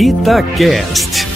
Itacast.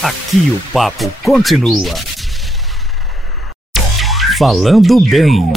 Aqui o papo continua. Falando bem.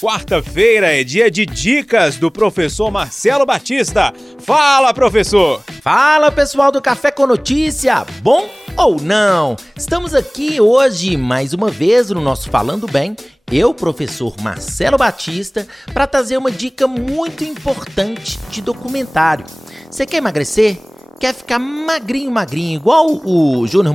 Quarta-feira é dia de dicas do professor Marcelo Batista. Fala, professor! Fala, pessoal do Café com Notícia. Bom ou não? Estamos aqui hoje mais uma vez no nosso Falando Bem eu, professor Marcelo Batista, para trazer uma dica muito importante de documentário. Você quer emagrecer? Quer ficar magrinho, magrinho, igual o Júnior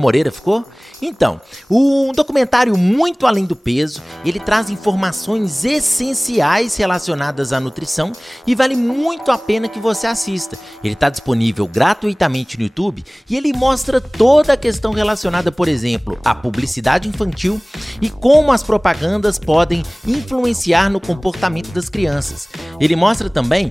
Moreira ficou? Então, um documentário muito além do peso, ele traz informações essenciais relacionadas à nutrição e vale muito a pena que você assista. Ele está disponível gratuitamente no YouTube e ele mostra toda a questão relacionada, por exemplo, à publicidade infantil e como as propagandas podem influenciar no comportamento das crianças. Ele mostra também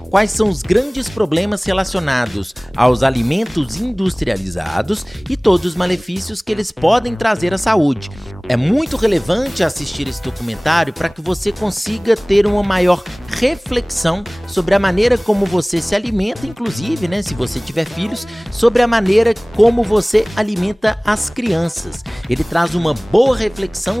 quais são os grandes problemas relacionados aos alimentos industrializados e todos os malefícios que eles podem trazer à saúde. É muito relevante assistir esse documentário para que você consiga ter uma maior reflexão sobre a maneira como você se alimenta, inclusive, né, se você tiver filhos, sobre a maneira como você alimenta as crianças. Ele traz uma boa reflexão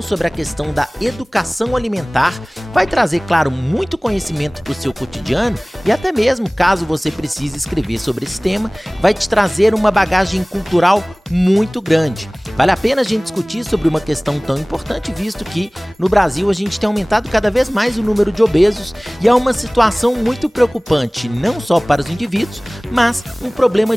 sobre a questão da educação alimentar, vai trazer, claro, muito conhecimento para o seu cotidiano e até mesmo, caso você precise escrever sobre esse tema, vai te trazer uma bagagem cultural muito grande. Vale a pena a gente discutir sobre uma questão tão importante, visto que no Brasil a gente tem aumentado cada vez mais o número de obesos e é uma situação muito preocupante, não só para os indivíduos, mas um problema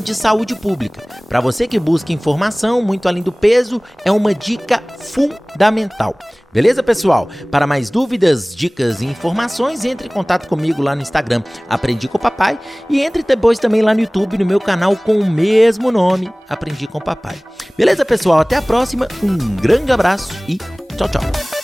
de saúde pública. Para você que busca informação muito além do peso, é uma dica fundamental. Beleza, pessoal? Para mais dúvidas, dicas e informações, entre em contato comigo lá no Instagram, Aprendi com o Papai, e entre depois também lá no YouTube, no meu canal com o mesmo nome, Aprendi com o Papai. Beleza, pessoal? Até a próxima, um grande abraço e tchau, tchau.